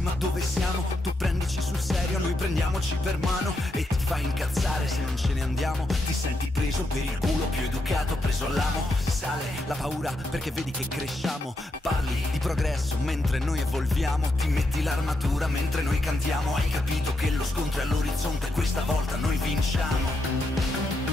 ma dove siamo? Tu prendici sul serio, noi prendiamoci per mano. E ti fai incazzare se non ce ne andiamo. Ti senti preso per il culo, più educato, preso all'amo. Sale la paura perché vedi che cresciamo. Parli di progresso mentre noi evolviamo. Ti metti l'armatura mentre noi cantiamo. Hai capito che lo scontro è all'orizzonte Questa volta noi vinciamo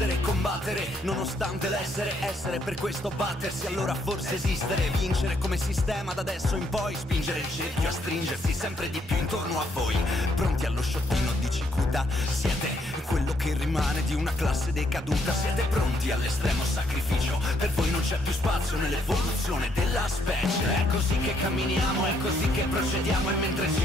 Resistere combattere, nonostante l'essere Essere per questo battersi, allora forse esistere Vincere come sistema da adesso in poi Spingere il cerchio a stringersi sempre di più intorno a voi. Pronti allo sciottino di cicuta Siete quello che rimane di una classe decaduta Siete pronti all'estremo sacrificio Per voi non c'è più spazio nell'evoluzione della specie. È così che camminiamo, è così che procediamo E mentre ci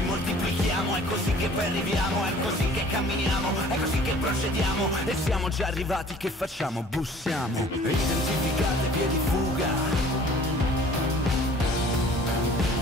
moltiplichiamo, poi arriviamo È così che camminiamo, è così che procediamo. E siamo già arrivati, che facciamo? Bussiamo. Identificate via di fuga.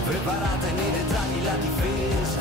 Preparate nei dettagli la difesa.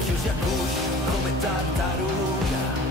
Chiusi a guscio come tartaruga.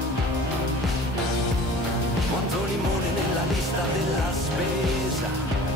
Quanto limone nella lista della spesa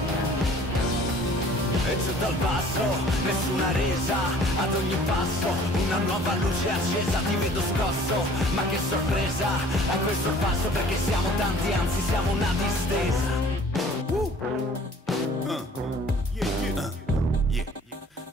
giù dal basso, nessuna resa Ad ogni passo, una nuova luce accesa Ti vedo scosso, ma che sorpresa Ecco il sorpasso perché siamo tanti, anzi siamo una distesa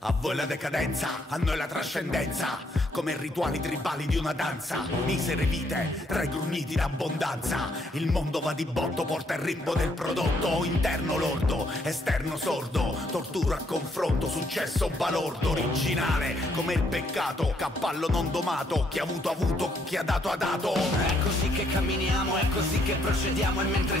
A voi la decadenza, a noi la trascendenza Come rituali tribali di una danza. Misere vite, tra i grugniti d'abbondanza. Il mondo va di botto, porta il rimbo del prodotto. Interno lordo, esterno sordo. Tortura a confronto, successo balordo Originale, come il peccato Cappallo non domato, chi ha avuto avuto, chi ha dato ha dato. È così che camminiamo, è così che procediamo. E mentre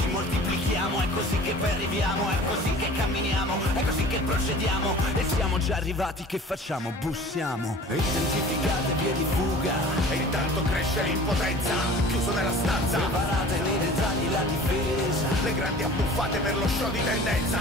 ci moltiplichiamo, è così che arriviamo È così che camminiamo, è così che procediamo. E siamo già arrivati, che facciamo? Bussiamo. Identificate via di fuga. E intanto cresce l'impotenza. Chiuso nella stanza. Preparate nei dettagli la difesa. Le grandi abbuffate per lo show di tendenza.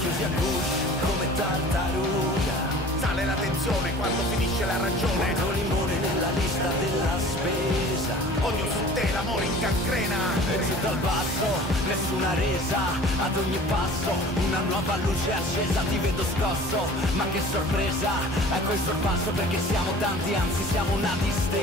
Chiusi a guscio come tartaruga. Sale la tensione quando finisce la ragione. Quanto limone nella lista della spesa. Odio su te, l'amore in cancrena E giù dal basso, nessuna resa Ad ogni passo, una nuova luce accesa Ti vedo scosso, ma che sorpresa Ecco il sorpasso perché siamo tanti, anzi siamo una distesa